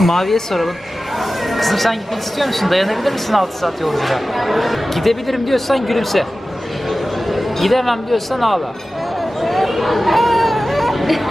Mavi'ye soralım. Kızım sen gitmek istiyor musun? Dayanabilir misin 6 saat yolculuğa? Gidebilirim diyorsan gülümse. Gidemem diyorsan ağla.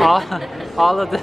Ağ ağladı.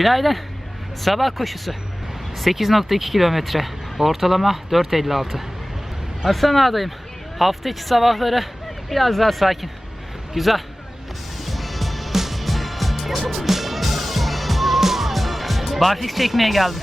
Günaydın. Sabah koşusu. 8.2 kilometre. Ortalama 4.56. Hasan Ağa'dayım. Hafta içi sabahları biraz daha sakin. Güzel. Barfix çekmeye geldim.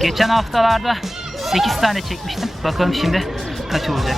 Geçen haftalarda 8 tane çekmiştim. Bakalım şimdi kaç olacak.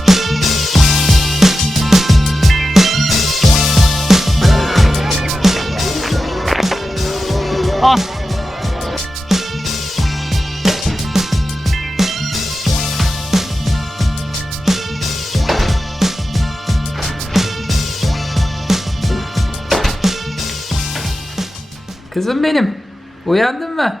Kızım benim. Uyandın mı?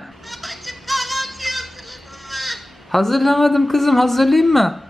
Hazırlamadım kızım. Hazırlayayım mı?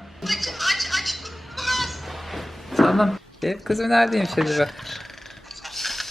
Tamam. Benim kızım neredeymiş acaba?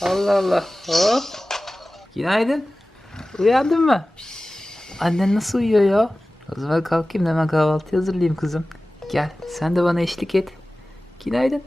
Allah Allah. Hop. Günaydın. Uyandın mı? Annen nasıl uyuyor ya? O zaman kalkayım da hemen kahvaltı hazırlayayım kızım. Gel sen de bana eşlik et. Günaydın.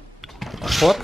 Hop.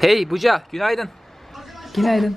Hey Buca günaydın. Günaydın.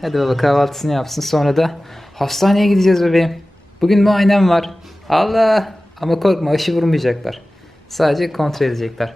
Hadi baba kahvaltısını yapsın sonra da hastaneye gideceğiz bebeğim. Bugün muayenem var. Allah. Ama korkma aşı vurmayacaklar. Sadece kontrol edecekler.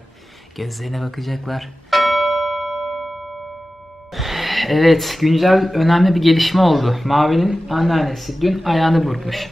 Gözlerine bakacaklar. Evet, güncel önemli bir gelişme oldu. Mavi'nin anneannesi dün ayağını burkmuş.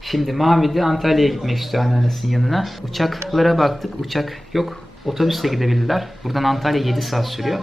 Şimdi Mavi de Antalya'ya gitmek istiyor anneannesinin yanına. Uçaklara baktık, uçak yok. Otobüsle gidebilirler. Buradan Antalya 7 saat sürüyor.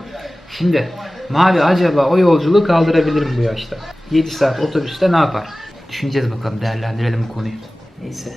Şimdi Mavi acaba o yolculuğu kaldırabilir mi bu yaşta? 7 saat otobüste ne yapar? Düşüneceğiz bakalım, değerlendirelim bu konuyu. Neyse.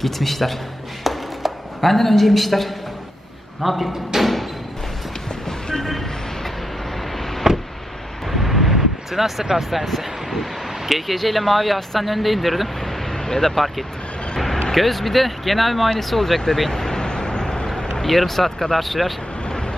Gitmişler. Benden önceymişler. Ne yapayım? Tınaztepe Hastanesi. GKC ile Mavi Hastanenin önünde indirdim. Ve de park ettim. Göz bir de genel muayenesi olacak bebeğin. Bir yarım saat kadar sürer.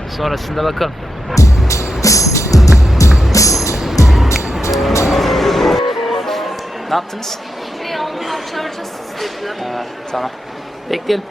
Sonrasında bakalım. Ne yaptınız? Şey aldılar çağıracağız siz dediler. Ha, tamam. Bekleyelim.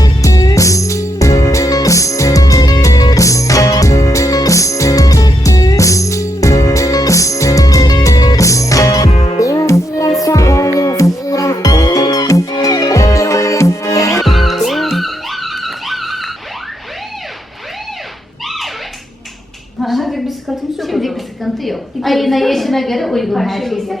Şimdilik bir sıkıntımız yok. Şimdilik bir sıkıntı yok. Ayına yaşına göre uygun her şeyse.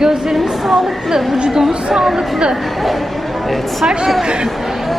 Gözlerimiz sağlıklı, vücudumuz sağlıklı. Evet. Her şey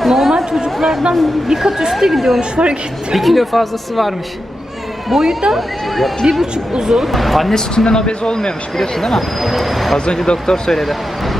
normal çocuklardan bir kat üstte gidiyormuş ettim. Bir kilo fazlası varmış. Boyu da bir buçuk uzun. Anne sütünden obez olmuyormuş biliyorsun değil mi? Az önce doktor söyledi.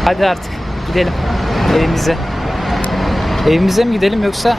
Hadi artık gidelim evimize. Evimize mi gidelim yoksa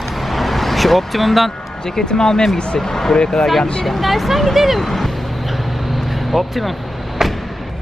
şu Optimum'dan ceketimi almaya mı gitsek? Buraya kadar Sen gelmişken. gidelim dersen gidelim. Optimum.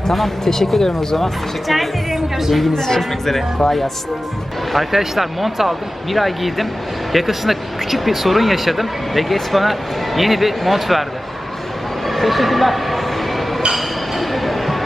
Tamam teşekkür ederim o zaman. Rica ederim. İlginiz için. Görüşmek üzere. Kolay gelsin. Arkadaşlar mont aldım. Bir ay giydim. Yakasında küçük bir sorun yaşadım. Ve Guess bana yeni bir mont verdi. Teşekkürler.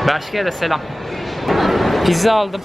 Berşke'ye de selam. Pizza aldım.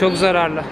Çok zararlı.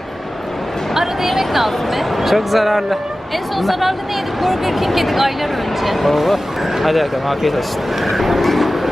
Arada yemek lazım be. Çok zararlı. En son zararlı ne yedik? Burger King yedik aylar önce. Oo. Hadi bakalım afiyet olsun.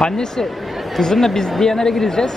Annesi Kızımla biz Diyanar'a gideceğiz.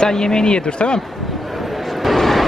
Sen yemeğini yedir tamam mı?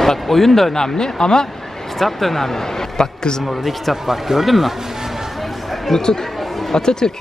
Bak oyun da önemli ama kitap da önemli. Bak kızım orada kitap var gördün mü? Nutuk Atatürk.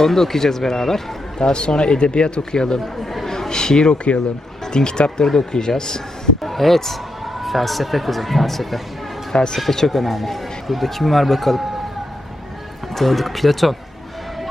Onu da okuyacağız beraber. Daha sonra edebiyat okuyalım. Şiir okuyalım. Din kitapları da okuyacağız. Evet. Felsefe kızım felsefe. Felsefe çok önemli. Burada kim var bakalım. Tanıdık Platon.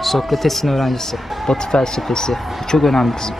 Sokrates'in öğrencisi. Batı felsefesi. Çok önemli kızım.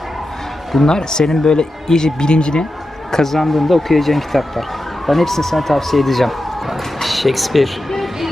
Bunlar senin böyle iyice bilincini kazandığında okuyacağın kitaplar. Ben hepsini sana tavsiye edeceğim. Shakespeare,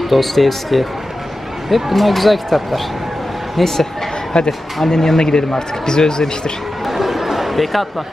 Dostoyevski. Hep bunlar güzel kitaplar. Neyse. Hadi annenin yanına gidelim artık. Bizi özlemiştir. Beka atla.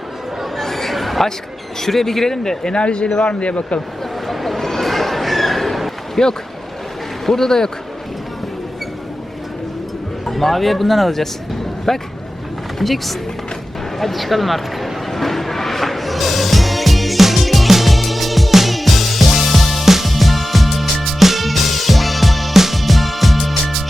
Aşk şuraya bir girelim de enerji jeli var mı diye bakalım. Yok. Burada da yok. Maviye bundan alacağız. Bak. Yiyecek misin? Hadi çıkalım artık.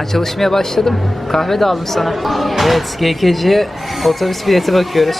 Ben çalışmaya başladım. Kahve de aldım sana. Evet, GKC'ye otobüs bileti bakıyoruz.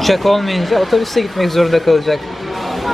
Uçak olmayınca otobüste gitmek zorunda kalacak.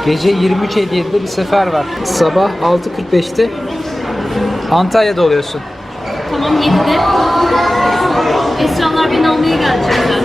Gece 23.57'de bir sefer var. Sabah 6.45'te Antalya'da oluyorsun. Tamam 7'de. Esralar beni almaya gelecekler.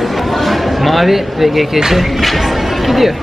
Mavi ve GKC gidiyor.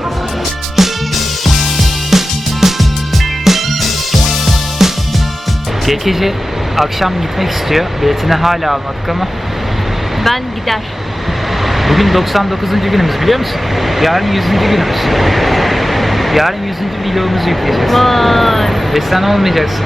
GKC akşam gitmek istiyor. Biletini hala almadık ama Ben gider. Bugün 99. günümüz biliyor musun? Yarın 100. günümüz. Yarın 100. vlogumuzu yükleyeceğiz. Vay. Ve sen olmayacaksın.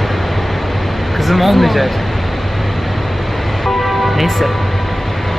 Kızım olmayacak. Neyse.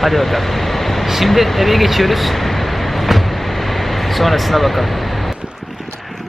Hadi bakalım. Şimdi eve geçiyoruz. Sonrasına bakalım.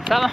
Tamam.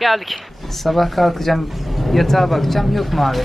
Geldik. Sabah kalkacağım. Yatağa bakacağım. Yok mu abi?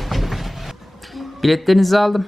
Biletlerinizi aldım.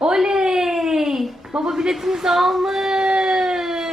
Oley! Baba biletinizi almış.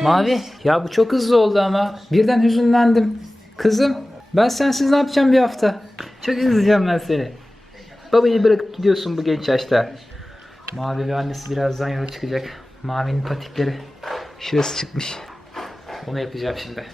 Mavi. Ya bu çok hızlı oldu ama. Birden hüzünlendim. Kızım ben sensiz ne yapacağım bir hafta? Çok üzüleceğim ben seni. Babayı bırakıp gidiyorsun bu genç yaşta. Mavi ve annesi birazdan yola çıkacak. Mavi'nin patikleri şurası çıkmış. Onu yapacağım şimdi.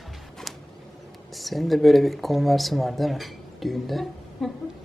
Senin de böyle bir konversin var değil mi? Düğünde.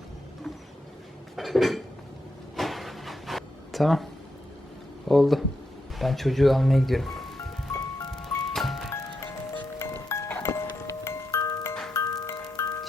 tamam. Oldu. Ben çocuğu almaya gidiyorum.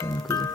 Canım kızım.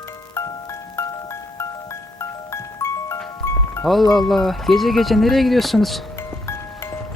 Allah Allah. Gece gece nereye gidiyorsunuz?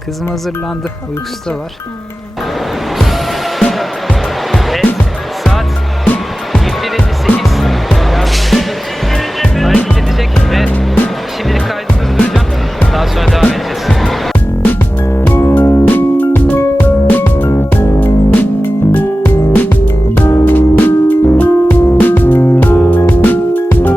Kızım hazırlandı. Uykusu da var.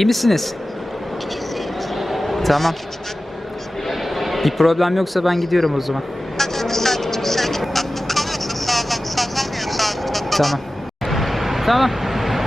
İyi misiniz? Tamam. Bir problem yoksa ben gidiyorum o zaman. Tamam. Tamam.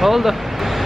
Oldu.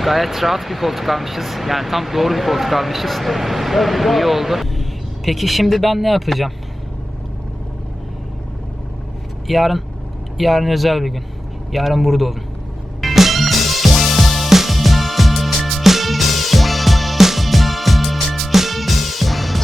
Gayet rahat bir koltuk almışız. Yani tam doğru bir koltuk almışız. İyi oldu. Peki şimdi ben ne yapacağım? Yarın yarın özel bir gün. Yarın burada olun.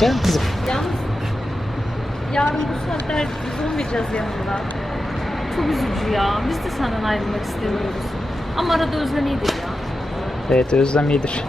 Canım kızım. Yalnız yarın bu saatler biz olmayacağız yanında. Çok üzücü ya. Biz de senden ayrılmak istemiyoruz. Ama arada özlem iyidir ya. Evet özlem iyidir.